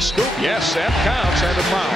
the scoop. Yes, that counts and a foul.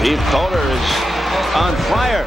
Steve Colter is on fire.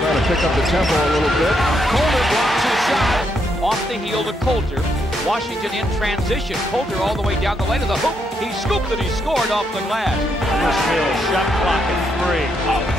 Trying to pick up the tempo a little bit. Colter blocks his shot. Off the heel to Colter. Washington in transition. Colter all the way down the lane of the hoop. He scooped and he scored off the glass. Chris shot clock at three.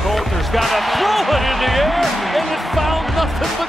Colter's got to throw it in the air, and it found nothing but